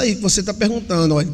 aí que você está perguntando, olha,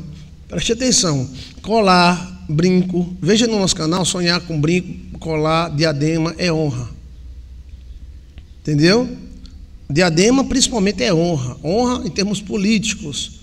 preste atenção. Colar, brinco, veja no nosso canal, sonhar com brinco, colar, diadema é honra. Entendeu? Diadema principalmente é honra, honra em termos políticos.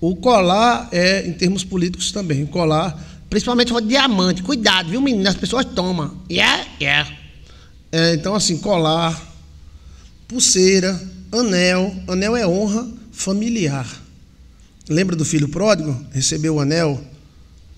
O colar é em termos políticos também. O colar, principalmente o diamante. Cuidado, viu, menino? As pessoas tomam. Yeah, yeah. É, então, assim, colar, pulseira, anel. Anel é honra familiar. Lembra do filho pródigo? Recebeu o anel.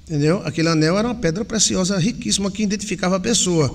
Entendeu? Aquele anel era uma pedra preciosa, riquíssima, que identificava a pessoa.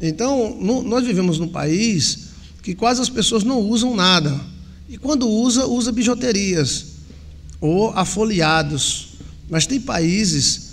Então, no, nós vivemos num país que quase as pessoas não usam nada. E quando usa, usa bijuterias ou afoliados. Mas tem países,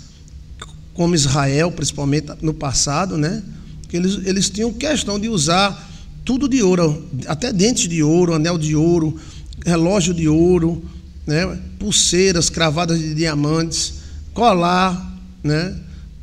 como Israel, principalmente no passado, né, que eles, eles tinham questão de usar tudo de ouro, até dentes de ouro, anel de ouro, relógio de ouro, né, pulseiras cravadas de diamantes, colar, né,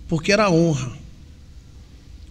porque era honra.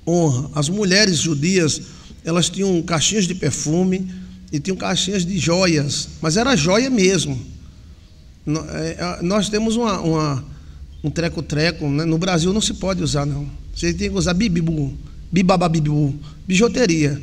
Honra. As mulheres judias, elas tinham caixinhas de perfume e tinham caixinhas de joias, mas era joia mesmo. É, é, nós temos uma, uma um treco-treco, né? no Brasil não se pode usar, não. Você tem que usar bibibu, bibababibu, bijuteria.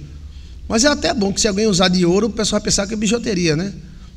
Mas é até bom que se alguém usar de ouro, o pessoal vai pensar que é bijuteria, né?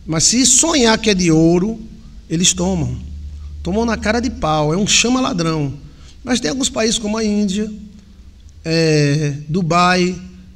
Mas se sonhar que é de ouro, eles tomam. Tomam na cara de pau, é um chama-ladrão. Mas tem alguns países como a Índia, é, Dubai.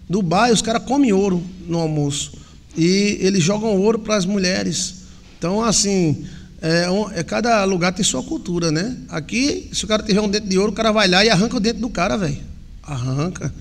Dubai, os caras comem ouro no almoço. E eles jogam ouro para as mulheres. Então, assim, é, um, é, cada lugar tem sua cultura, né? Aqui, se o cara tiver um dente de ouro, o cara vai lá e arranca o dente do cara, velho. Arranca.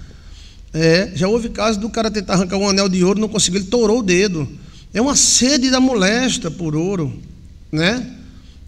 É, já houve casos do cara tentar arrancar um anel de ouro, não conseguiu, ele torou o dedo. É uma sede da molesta por ouro, né?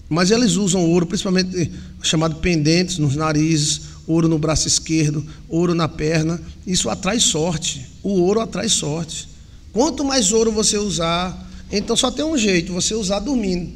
Mas eles usam ouro, principalmente chamado pendentes nos narizes, ouro no braço esquerdo, ouro na perna. Isso atrai sorte. O ouro atrai sorte. Quanto mais ouro você usar, então só tem um jeito, você usar dormindo.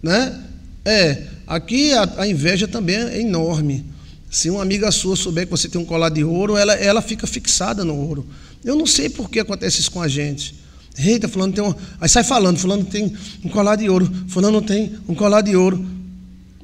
Né? É, aqui a, a, inveja também é enorme. Se uma amiga sua souber que você tem um colar de ouro, ela, ela fica fixada no ouro. Eu não sei por que acontece isso com a gente. Eita, fulano tem um. Aí sai falando, fulano tem um colar de ouro, fulano tem um colar de ouro.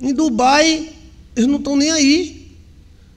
Em Dubai, eles não estão nem aí.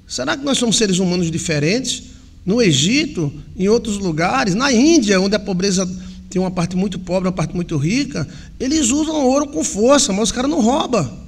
Será que nós somos seres humanos diferentes? No Egito, em outros lugares, na Índia, onde a pobreza tem uma parte muito pobre, uma parte muito rica, eles usam ouro com força, mas os caras não roubam.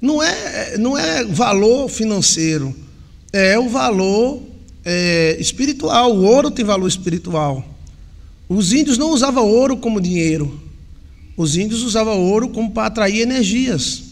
Não é, não é valor financeiro, é o valor é, espiritual. O ouro tem valor espiritual. Os índios não usavam ouro como dinheiro. Os índios usavam ouro como para atrair energias.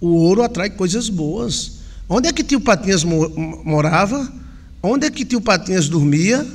O ouro atrai coisas boas. Onde é que tio Patinhas morava? Onde é que tio Patinhas dormia?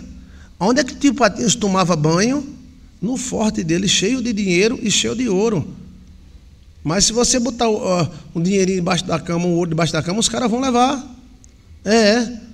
Onde é que tio Patinhas tomava banho? No forte dele, cheio de dinheiro e cheio de ouro. Mas se você botar uh, um dinheirinho debaixo da cama, um ouro debaixo da cama, os caras vão levar. É.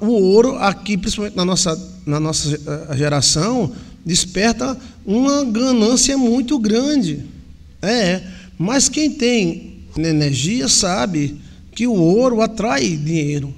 O ouro, aqui, principalmente na nossa, na nossa geração, desperta uma ganância muito grande. É. Mas quem tem energia sabe que o ouro atrai dinheiro.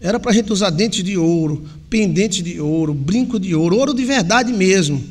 Era para a gente usar dentes de ouro, pendente de ouro, brinco de ouro, ouro de verdade mesmo.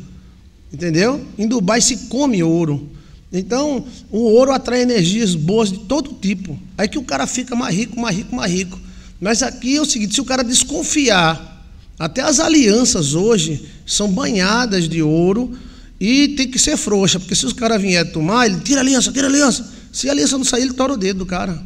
Entendeu? Em Dubai se come ouro. Então, o ouro atrai energias boas de todo tipo. Aí que o cara fica mais rico, mais rico, mais rico. Mas aqui é o seguinte: se o cara desconfiar, até as alianças hoje são banhadas de ouro e tem que ser frouxa, porque se os caras vierem tomar, ele tira a aliança, tira a aliança. Se a aliança não sair, ele tora o dedo do cara.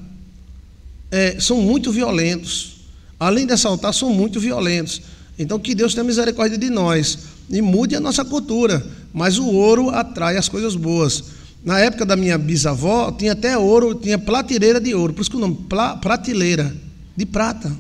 É, são muito violentos além de assaltar, são muito violentos. Então, que Deus tenha misericórdia de nós e mude a nossa cultura. Mas o ouro atrai as coisas boas. Na época da minha bisavó, tinha até ouro, tinha platileira de ouro, por isso que o nome, prateleira, de prata.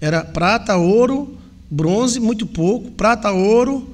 Era prata, ouro, bronze, muito pouco, prata, ouro,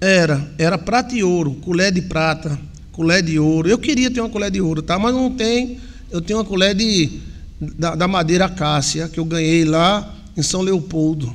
era, era prata e ouro, colher de prata, colher de ouro. Eu queria ter uma colher de ouro, tá? Mas não tem, eu tenho uma colher de da, da madeira acácia que eu ganhei lá em São Leopoldo.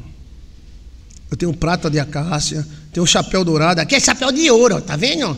Eu tenho prata de acácia, tenho um chapéu dourado. Aqui é chapéu de ouro, tá vendo?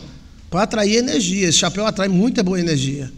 Para atrair energia. Esse chapéu atrai muita boa energia.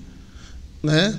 Né?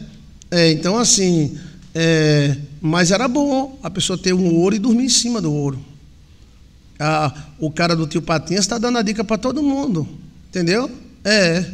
É, então, assim, é, mas era bom a pessoa ter um ouro e dormir em cima do ouro. o cara do tio Patinhas está dando a dica para todo mundo. Entendeu? É.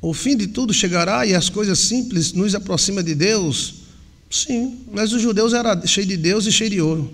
O fim de tudo chegará e as coisas simples nos aproxima de Deus. Sim, mas os judeus eram cheios de Deus e cheios de ouro.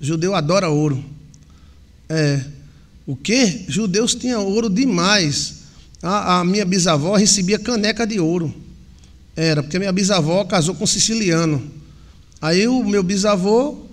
O judeu adora ouro. É. O quê? Judeus tinham ouro demais. A, a minha bisavó recebia caneca de ouro. Era, porque minha bisavó casou com um siciliano. Aí o meu bisavô,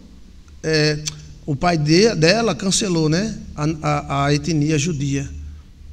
é, o pai de, dela cancelou né, a, a, a, etnia judia,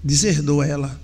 deserdou ela.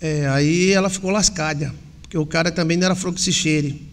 É, aí ela ficou lascada, porque o cara também não era froxicheire.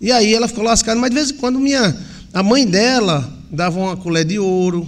E aí ela ficou lascada, mas de vez em quando minha, a mãe dela dava uma colher de ouro,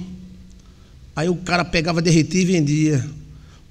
aí o cara pegava, derretia e vendia,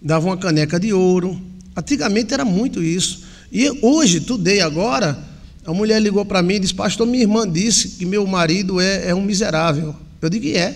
dava uma caneca de ouro. Antigamente era muito isso. E hoje, tudei agora, a mulher ligou para mim e disse: Pastor, minha irmã disse que meu marido é, é um miserável. Eu digo: É.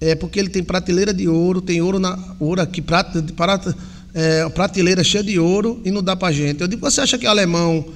É porque ele tem prateleira de ouro, tem ouro, na, ouro aqui, prata, prata, é, prateleira cheia de ouro e não dá para gente. Eu digo: Você acha que alemão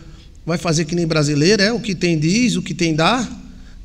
vai fazer que nem brasileiro? É o que tem diz, o que tem dá?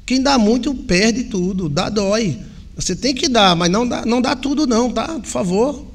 Quem dá muito perde tudo, dá dói. Você tem que dar, mas não dá, não dá tudo, não, tá? Por favor.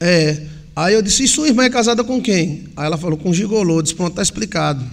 É. Aí eu disse: E sua irmã é casada com quem? Aí ela falou: Com gigolô. Eu disse: Pronto, está explicado.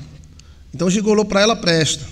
Então, gigolô para ela presta.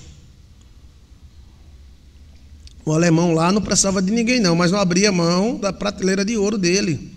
O alemão lá não precisava de ninguém, não, mas não abria mão da prateleira de ouro dele.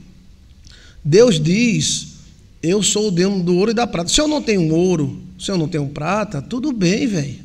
Deus diz: Eu sou o dono do ouro e da prata. Se eu não tenho ouro, se eu não tenho prata, tudo bem, velho.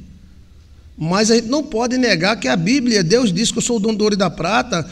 Mas a gente não pode negar que a Bíblia, Deus diz que eu sou o dono do ouro e da prata,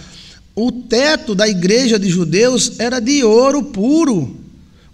o teto da igreja de judeus era de ouro puro.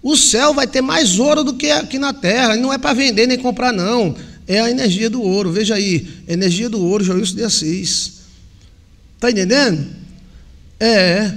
O céu vai ter mais ouro do que aqui na terra. Não é para vender nem comprar, não. É a energia do ouro. Veja aí, energia do ouro, Joilson de Assis. Está entendendo? É.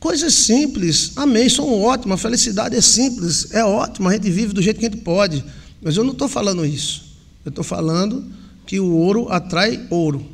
Coisas simples. Amém. São ótimas. A felicidade é simples. É ótima. A gente vive do jeito que a gente pode. Mas eu não estou falando isso. Eu estou falando que o ouro atrai ouro.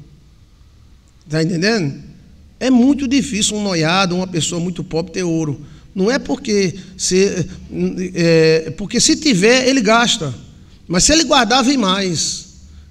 Está entendendo? É muito difícil um noiado, uma pessoa muito pobre ter ouro. Não é porque se, é, porque se tiver, ele gasta. Mas se ele guardar, vem mais.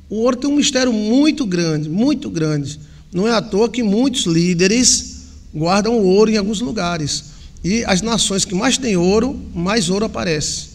O ouro tem um mistério muito grande, muito grande. Não é à toa que muitos líderes guardam ouro em alguns lugares. E as nações que mais têm ouro, mais ouro aparece.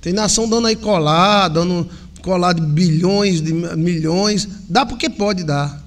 Tem nação dando aí colar, dando colar de bilhões, de milhões. Dá porque pode dar.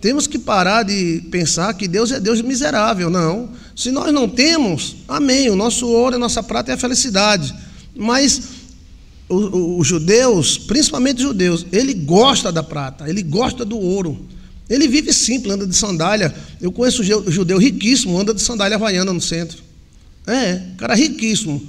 Temos que parar de pensar que Deus é Deus miserável. Não. Se nós não temos, amém. O nosso ouro, a nossa prata é a felicidade. Mas os judeus, principalmente os judeus, ele gosta da prata, ele gosta do ouro. Ele vive simples, anda de sandália. Eu conheço judeu riquíssimo, anda de sandália havaiana no centro. É, cara riquíssimo.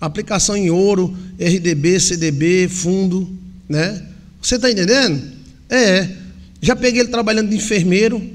Aplicação em ouro, RDB, CDB, fundo, né? Você está entendendo? É. Já peguei ele trabalhando de enfermeiro.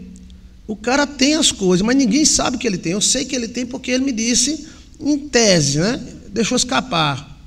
O cara tem as coisas, mas ninguém sabe que ele tem. Eu sei que ele tem porque ele me disse em tese, né? Deixou escapar.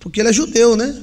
Porque ele é judeu, né?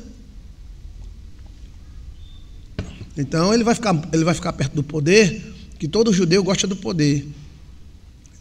Então ele vai ficar, ele vai ficar perto do poder, que todo judeu gosta do poder.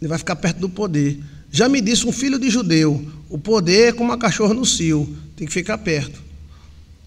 Ele vai ficar perto do poder. Já me disse um filho de judeu: o poder é como uma cachorra no cio, tem que ficar perto.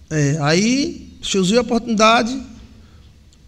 É, aí, usou a oportunidade,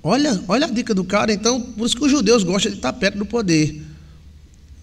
Olha, olha a dica do cara, então, por isso que os judeus gostam de estar perto do poder.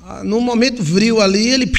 Ah, no momento vril ali, ele.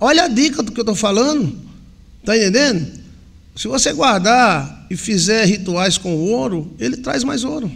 Olha a dica do que eu estou falando. Está entendendo? Se você guardar e fizer rituais com ouro, ele traz mais ouro.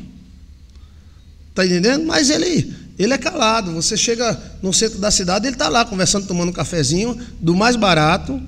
Está entendendo? Mas ele, ele é calado. Você chega no centro da cidade, ele está lá conversando, tomando um cafezinho, do mais barato,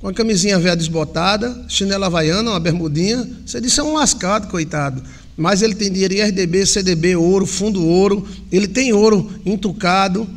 com a camisinha velha desbotada, chinela havaiana, uma bermudinha. Você disse é um lascado, coitado. Mas ele tem dinheiro em RDB, CDB, ouro, fundo ouro, ele tem ouro entucado.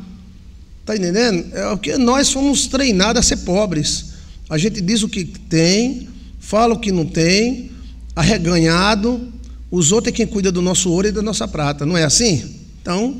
Está entendendo? É o que nós fomos treinados a ser pobres. A gente diz o que tem, fala o que não tem, arreganhado. Os outros é quem cuida do nosso ouro e da nossa prata. Não é assim? Então,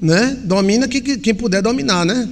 né? Domina quem, quem puder dominar, né?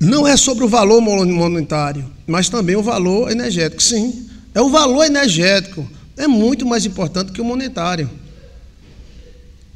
Não é sobre o valor monetário, mas também o valor energético. Sim, é o valor energético. É muito mais importante que o monetário.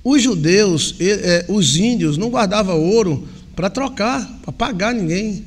Os judeus, é, os índios, não guardavam ouro para trocar, para pagar ninguém.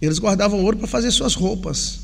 Eles guardavam ouro para fazer suas roupas,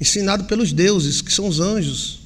ensinado pelos deuses, que são os anjos.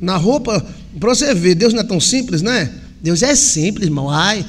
Na roupa, para você ver, Deus não é tão simples, né? Deus é simples, irmão. Ai,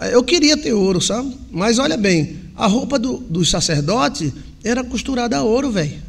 eu queria ter ouro, sabe? Mas olha bem, a roupa do, do sacerdote era costurada a ouro, velho.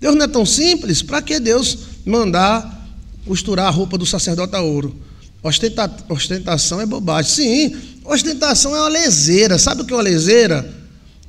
Deus não é tão simples, para que Deus mandar costurar a roupa do sacerdote a ouro? Ostenta, ostentação é bobagem. Sim, ostentação é uma leseira. Sabe o que é uma leseira?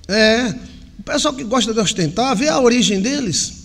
É. O pessoal que gosta de ostentar, vê a origem deles.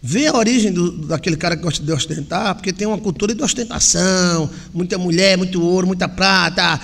Vê a origem do, daquele cara que gosta de ostentar, porque tem uma cultura de ostentação, muita mulher, muito ouro, muita prata,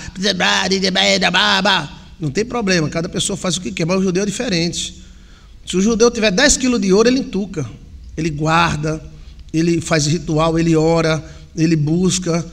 não tem problema, cada pessoa faz o que quer, mas o judeu é diferente. Se o judeu tiver 10 quilos de ouro, ele entuca, ele guarda, ele faz ritual, ele ora, ele busca,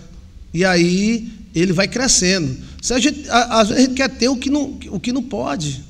e aí ele vai crescendo. Se a gente, às vezes a gente quer ter o que não, o que não pode.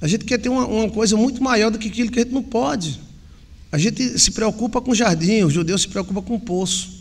A gente quer ter uma, uma coisa muito maior do que aquilo que a gente não pode. A gente se preocupa com jardim, o judeu se preocupa com poço.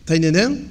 Está entendendo?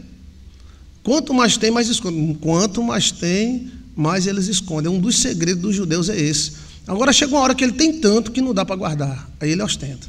Quanto mais tem, mais esconde. Quanto mais tem, mais eles escondem. Um dos segredos dos judeus é esse. Agora chega uma hora que ele tem tanto que não dá para guardar. Aí ele ostenta.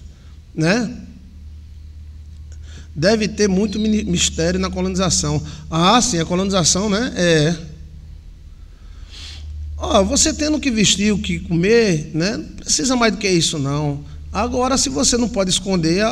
Né? Deve ter muito mistério na colonização. Ah, sim, a colonização, né? É. Ó, você tendo que vestir, o que comer, né? Não precisa mais do que isso, não. Agora, se você não pode esconder,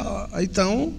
então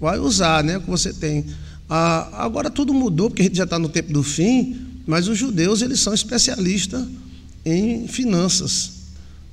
vai usar né, o que você tem. Agora tudo mudou, porque a gente já está no tempo do fim, mas os judeus eles são especialistas em finanças.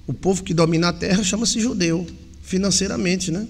O povo que domina a terra chama-se judeu, financeiramente, né?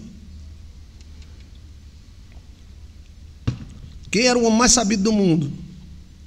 Quem era o homem mais sabido do mundo?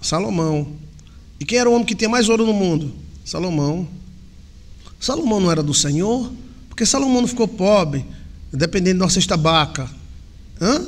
Salomão. E quem era o homem que tinha mais ouro no mundo? Salomão. Salomão não era do Senhor? Porque Salomão não ficou pobre, dependendo de uma cesta baca. Hã?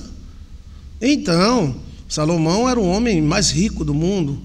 Então, Salomão era o homem mais rico do mundo,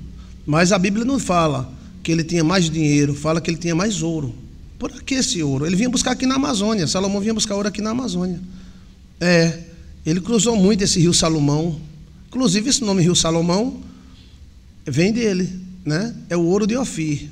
mas a Bíblia não fala que ele tinha mais dinheiro, fala que ele tinha mais ouro. Por que esse ouro? Ele vinha buscar aqui na Amazônia. Salomão vinha buscar ouro aqui na Amazônia. É, ele cruzou muito esse rio Salomão. Inclusive, esse nome Rio Salomão vem dele, né? É o ouro de Ofir.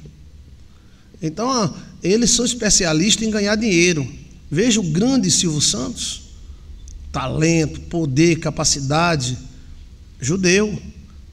Então, eles são especialistas em ganhar dinheiro. Veja o grande Silvio Santos. Talento, poder, capacidade. Judeu,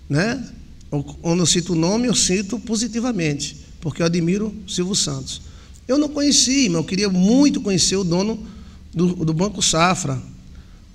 né? Quando eu cito o nome, eu cito positivamente, porque eu admiro Silvio Santos. Eu não conheci, mas eu queria muito conhecer o dono do, do Banco Safra.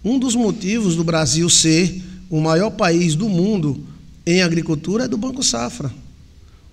Um dos motivos do Brasil ser o maior país do mundo em agricultura é do Banco Safra.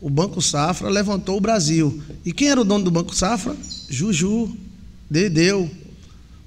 O Banco Safra levantou o Brasil. E quem era o dono do Banco Safra? Juju, Dedeu.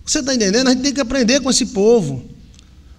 Você está entendendo? A gente tem que aprender com esse povo.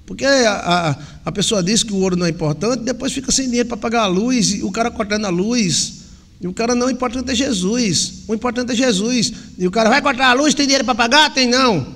Porque a, a, a, pessoa diz que o ouro não é importante, depois fica sem dinheiro para pagar a luz, e o cara cortando a luz. E o cara não, o importante é Jesus. O importante é Jesus. E o cara vai cortar a luz, tem dinheiro para pagar? Tem não.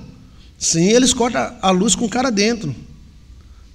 Sim, eles cortam a luz com o cara dentro.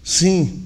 Sim.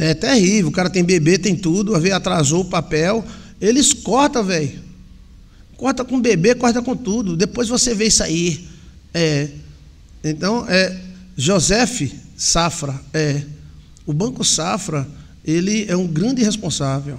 É terrível. O cara tem bebê, tem tudo, a ver atrasou o papel. Eles cortam, velho. Corta com bebê, corta com tudo. Depois você vê isso aí. É. Então, é Joseph Safra, é. O Banco Safra, ele é um grande responsável.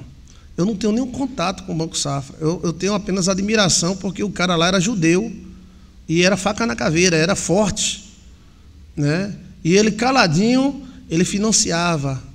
Eu não tenho nenhum contato com o Banco Safra. Eu, eu tenho apenas admiração porque o cara lá era judeu e era faca na caveira, era forte, né? E ele caladinho, ele financiava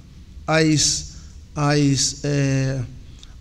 as, as, é,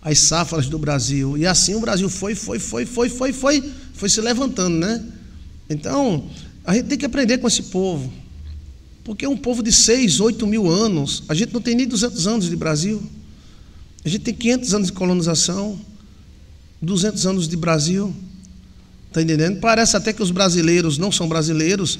as safras do Brasil. E assim o Brasil foi, foi, foi, foi, foi, foi, foi se levantando, né? Então, a gente tem que aprender com esse povo. Porque é um povo de 6, 8 mil anos. A gente não tem nem 200 anos de Brasil. A gente tem 500 anos de colonização, 200 anos de Brasil. Está entendendo? Parece até que os brasileiros não são brasileiros.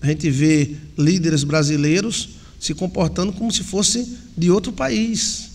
A gente vê líderes brasileiros se comportando como se fosse de outro país.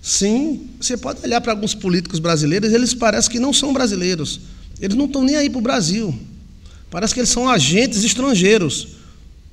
Sim, você pode olhar para alguns políticos brasileiros, eles parecem que não são brasileiros. Eles não estão nem aí para o Brasil. Parece que eles são agentes estrangeiros.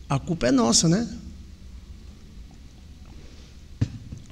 A culpa é nossa, né?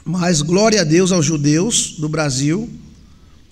Mas glória a Deus aos judeus do Brasil,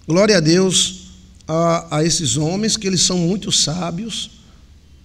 glória a Deus a, a esses homens, que eles são muito sábios.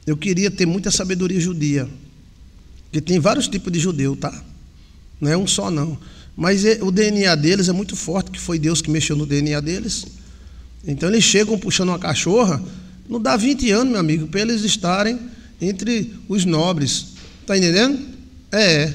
Eu queria ter muita sabedoria judia. Porque tem vários tipos de judeu, tá? Não é um só, não. Mas é, o DNA deles é muito forte, que foi Deus que mexeu no DNA deles. Então eles chegam puxando uma cachorra, não dá 20 anos, meu amigo, para eles estarem entre os nobres. Tá entendendo? É.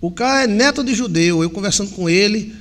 O cara é neto de judeu. Eu conversando com ele,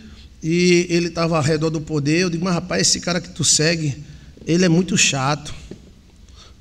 e ele estava ao redor do poder. Eu digo, mas rapaz, esse cara que tu segue, ele é muito chato.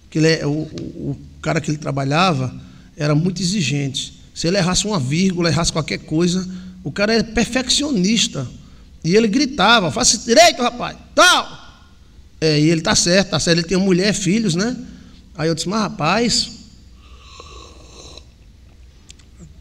Que ele é, o, o, o cara que ele trabalhava era muito exigente. Se ele errasse uma vírgula, errasse qualquer coisa, o cara é perfeccionista. E ele gritava, faça direito, rapaz, tal. É, e ele tá certo, tá certo, ele tem mulher, filhos, né? Aí eu disse, mas rapaz,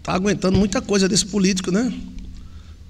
tá aguentando muita coisa desse político, né?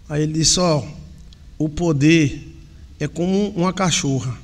Aí ele disse, ó, o poder é como uma cachorra.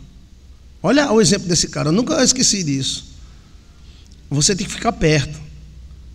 Olha o exemplo desse cara, eu nunca esqueci disso. Você tem que ficar perto.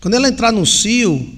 Quando ela entrar no cio,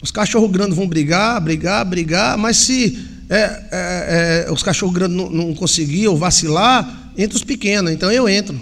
os cachorros grandes vão brigar, brigar, brigar, mas se é, é, é, os cachorros grandes não, não conseguir ou vacilar, entra os pequenos. Então eu entro.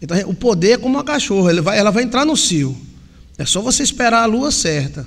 Então o poder é como uma cachorra, ela vai, ela vai entrar no cio. É só você esperar a lua certa.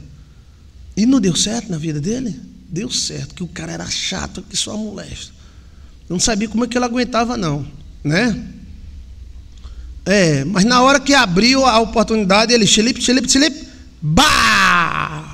E não deu certo na vida dele? Deu certo, que o cara era chato que só molesta. Eu não sabia como é que ele aguentava, não. Né? É, mas na hora que abriu a oportunidade, ele chilip, chilip, chilip, bah!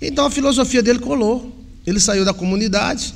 Então a filosofia dele colou. Ele saiu da comunidade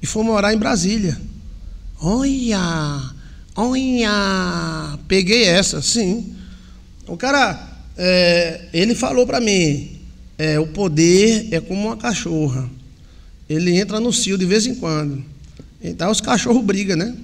e foi morar em Brasília. Olha, olha, peguei essa, sim. O cara, é, ele falou para mim, é, o poder é como uma cachorra. Ele entra no cio de vez em quando. Então os cachorros brigam, né?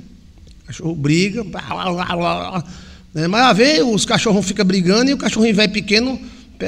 Cachorro briga, blá, blá, blá, né? mas a ver os cachorros ficam brigando e o cachorrinho velho pequeno,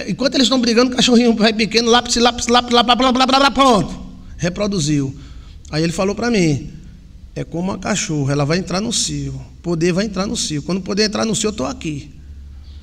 enquanto eles estão brigando, o cachorrinho velho pequeno, lápis, lápis, lápis, lápis, blá, blá, blá, pronto, reproduziu. Aí ele falou para mim, é como uma cachorra, ela vai entrar no cio, poder vai entrar no cio. Quando poder entrar no cio, eu estou aqui.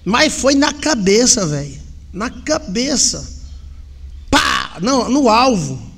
Mas foi na cabeça, velho, na cabeça, pá, não, no alvo.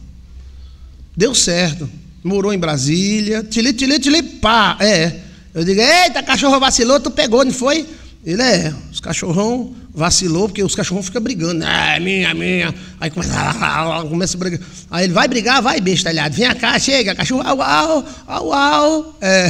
Deu certo morou em Brasília, tili, tili, tili, pá, é. Eu digo, eita, cachorro vacilou, tu pegou, não foi? Ele é, os cachorrão vacilou, porque os cachorrão ficam brigando, é minha, minha. Aí começa, começa a brigar. Aí ele vai brigar, vai, bestalhado, vem cá, chega, cachorro, au, au, au, au. É.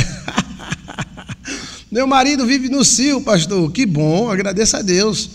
Meu marido vive no cio, pastor, que bom, agradeça a Deus.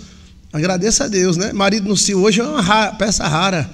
Agradeça a Deus, né? Marido no cio hoje é uma rara, peça rara,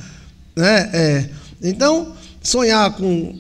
né? É. Então, sonhar com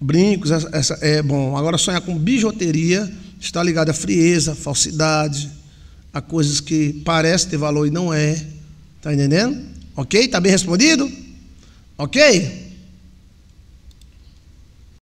brincos, essa, é bom. Agora, sonhar com bijuteria está ligado à frieza, falsidade, a coisas que parece ter valor e não é. Está entendendo? Ok? Está bem respondido? Ok?